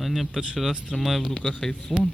Аня перший раз тримає в руках айфон.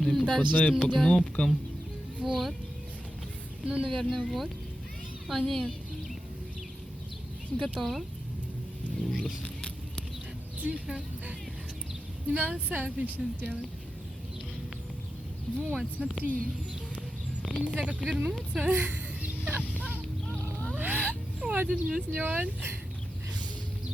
Не попадає по делать? кнопкам. Вот. Ну, наверное, вот. А, нет. Готово. Ужас. Тихо. Не надо селфи сейчас сделать. Вот, смотри. Я не знаю, как вернуться. Хватит меня снимать.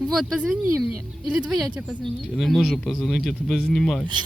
Вот, позвони мне. Или давай я тебе позвоню. Я не можу позвонити, я тебе знімаю.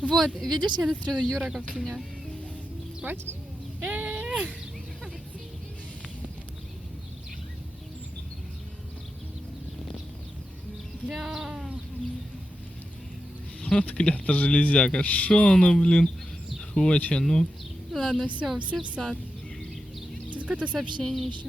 Вот, видишь, я настроила Юра Ковтуня. Бачиш? Бля. От клята железяка. Що воно, блін, хоче, ну. Ладно, все, все в сад. Тут какое-то сообщение еще.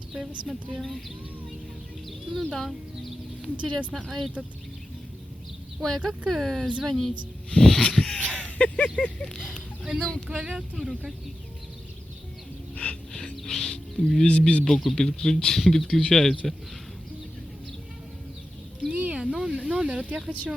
Типа я его смотрела. Ну да. Интересно, а этот... Ой, а как э, звонить? Э, Ну, клавиатуру как? USB збоку підключ- підключається. Не, номер, номер, вот я хочу...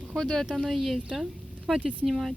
Походу это оно и есть, да? Хватит снимать.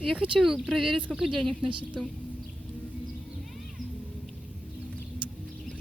Я хочу проверить, сколько денег на счету.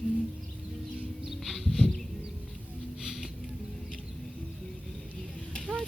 Блин.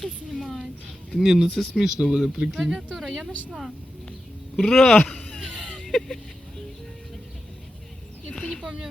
Снимать. Та ні, ну це смішно буде, прикинь. Клавиатура, я нашла. Ура! Я только не помню.